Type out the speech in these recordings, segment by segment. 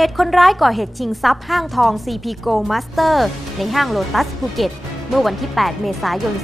เหตุคนร้ายก่อเหตุชิงทรัพย์ห้างทอง CP Go Master ในห้างโลตัสภูเก็ต เมื่อวันที่ 8 เมษายน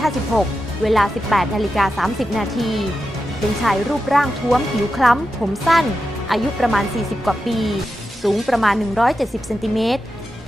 2556 เวลา 18 นาฬิกา 30 นาที เป็นชายรูปร่างท้วมผิวคล้ำ ผมสั้น อายุประมาณ 40 กว่าปี สูงประมาณ 170 เซนติเมตร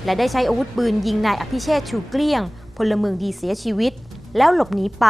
และได้ใช้อาวุธปืนยิงนายอภิเชษชูเกลี้ยง พลเมืองดีเสียชีวิต แล้วหลบหนีไป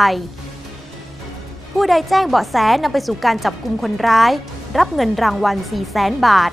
ผู้ใดแจ้งเบาะแสนำไปสู่การจับกลุ่มคนร้าย รับเงินรางวัล 4 0 0แสนบาท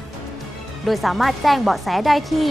โดยสามารถแจ้งเบาะแสได้ที่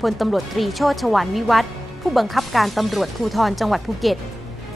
พลตำรวจตรีโชติชวานวิวัฒน์ผู้บังคับการตำรวจภูธรจังหวัดภูเก็ต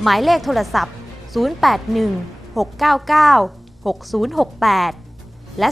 หมายเลขโทรศัพท์ 081 699 6068 และ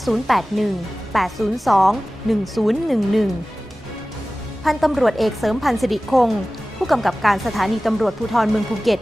081 802 1011 พันตำรวจเอกเสริมพันธ์สิริคง ผู้กำกับการสถานีตำรวจภูธรเมืองภูเก็ต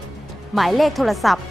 หมายเลขโทรศัพท์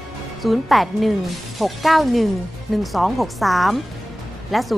081 691 1263 และ 085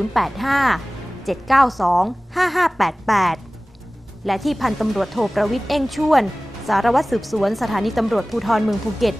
792 5588 และที่พันตำรวจโทประวิทย์เอ้งชวน สารวัตรสืบสวนสถานีตำรวจภูธรเมืองภูเก็ต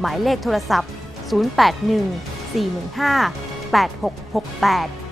หมายเลขโทรศัพท์ 081 415 8668